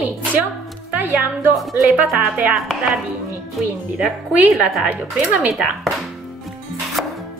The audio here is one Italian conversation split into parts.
Inizio tagliando le patate a dadini, quindi da qui la taglio prima a metà,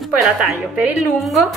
poi la taglio per il lungo,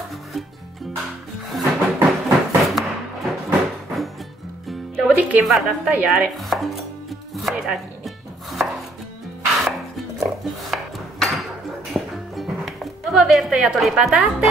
dopodiché vado a tagliare le dadini. Dopo aver tagliato le patate,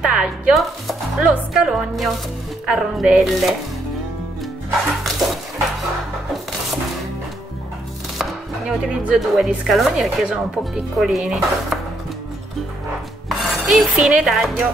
taglio lo scalogno a rondelle utilizzo due di scalogni perché sono un po' piccolini. Infine taglio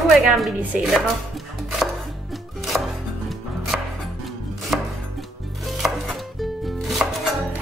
due gambi di sedano.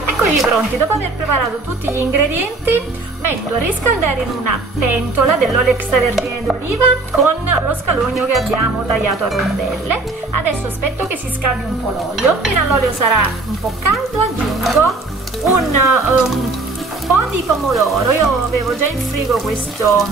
Eccoli pronti dopo aver preparato tutti gli ingredienti metto a riscaldare in una pentola dell'olio extravergine d'oliva con lo scalogno che abbiamo tagliato a rondelle. Adesso aspetto che si scaldi un po' l'olio. Appena l'olio sarà un po' caldo aggiungo un um, po' di pomodoro. Io avevo già in frigo questo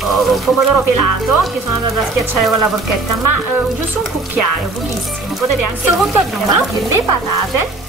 um, pomodoro pelato che sono andata a schiacciare con la forchetta ma uh, giusto un cucchiaio pochissimo. Potete anche aggiungere le patate.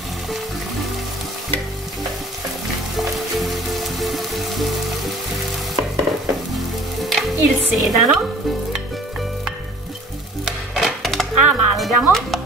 Il sedano. Amalgamo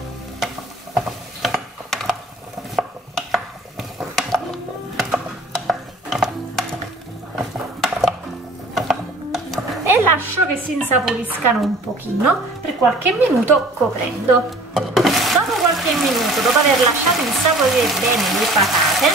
che si insaporiscano un pochino per qualche minuto coprendo. Dopo qualche minuto, dopo aver lasciato insaporire bene le patate,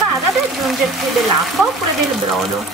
vado ad aggiungerci dell'acqua oppure del brodo.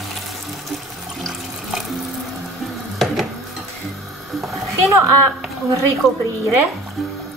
Fino a ricoprire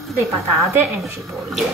le patate e le cipoglie.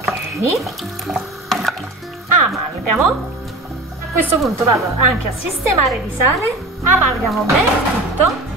Ok. Amalgamo a questo punto vado anche a sistemare di sale amalgamo bene tutto.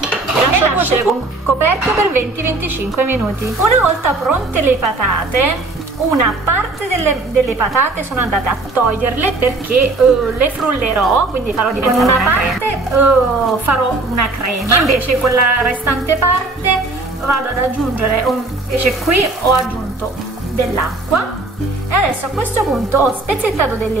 E lascio coperto per 20-25 minuti. Una volta pronte le patate una parte delle, delle, patate sono andate a toglierle perché uh, le frullerò quindi farò diventare una, una parte uh, farò una crema. Invece quella restante parte vado ad aggiungere un, invece qui ho aggiunto dell'acqua. E adesso a questo punto ho spezzettato delle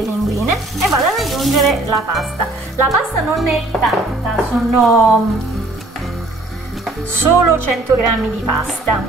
linguine e vado ad aggiungere la pasta. La pasta non è tanta sono solo 100 grammi di pasta.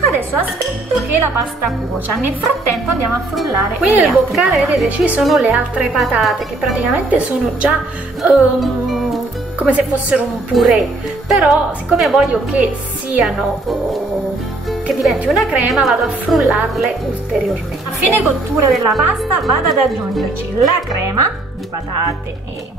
Adesso aspetto che la pasta cuocia nel frattempo andiamo a frullare qui nel boccale vedete ci sono le altre patate che praticamente sono già um, come se fossero un purè. Però siccome voglio che siano uh, che diventi una crema vado a frullarle ulteriormente. A fine cottura della pasta vado ad aggiungerci la crema di patate e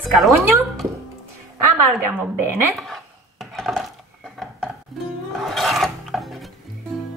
scalogno. Amalgamo bene.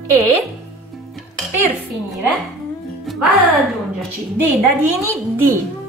E per finire vado ad aggiungerci dei dadini di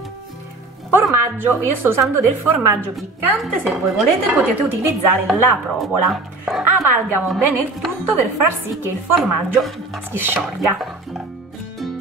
formaggio. Io sto usando del formaggio piccante se voi volete potete utilizzare la provola. Amalgamo bene il tutto per far sì che il formaggio si sciolga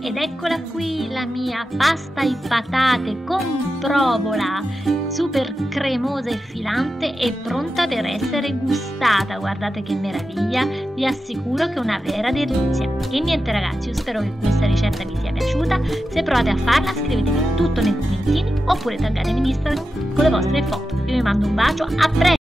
ed eccola qui la mia pasta e patate con provola super cremosa e filante e pronta per essere gustata. Guardate che meraviglia. Vi assicuro che è una vera delizia. E niente ragazzi io spero che questa ricetta vi sia piaciuta. Se provate a farla scrivetemi tutto nei commentini oppure taggatemi in Instagram con le vostre foto. Io vi mando un bacio a presto